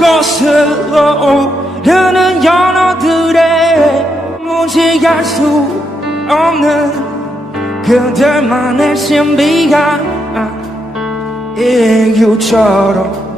거슬러 오르는 연어들의 무지할 수 없는 그들만의 신비한 이유처럼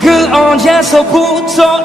그 언제서부터인가?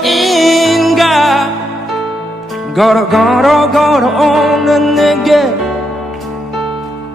걸어 걸어 걸어오는 내게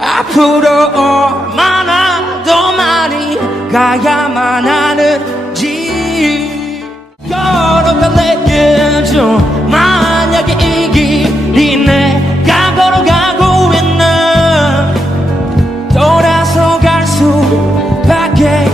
앞으로 얼마나 더 많이 가야만 하는지 여러 갈래 길중 만약에 이 길이 내가 걸어가고 있는 돌아서 갈 수밖에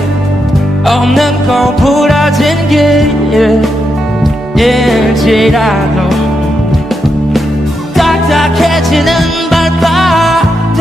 없는 꼬부라진 길일지라도 딱딱해지는 발바닥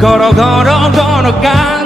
걸어 걸어 yeah.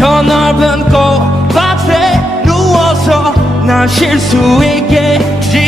저 넓은 꽃밭에 누워서 난쉴수 있겠지.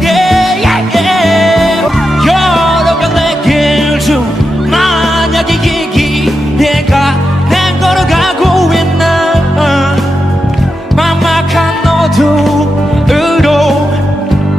Yeah, yeah, yeah. 여러 갈래 길중 만약에 이 길에가 난 걸어가고 있는 막막한 어둠으로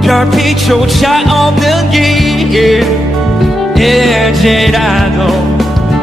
별빛조차 없는 길일지라도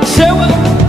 세워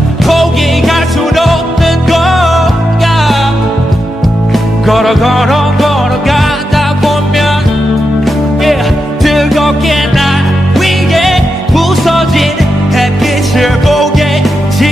걸어 걸어 걸어가다 보면 yeah, 뜨겁게 날 위에 부서진 햇빛을 보겠지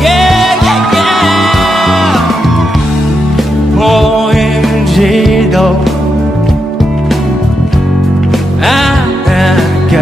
yeah, yeah, yeah. 보임지도 않을까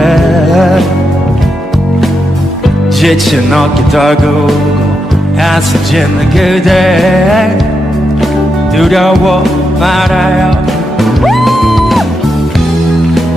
지친 어깨 떨구고 한숨 짓는 그대 두려워 말아요.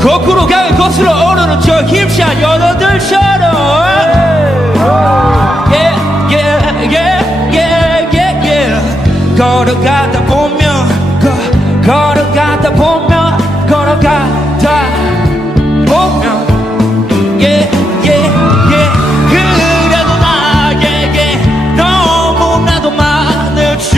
거꾸로 가게 거슬러 오르는 저 힘찬 연어들처럼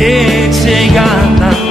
It's a gana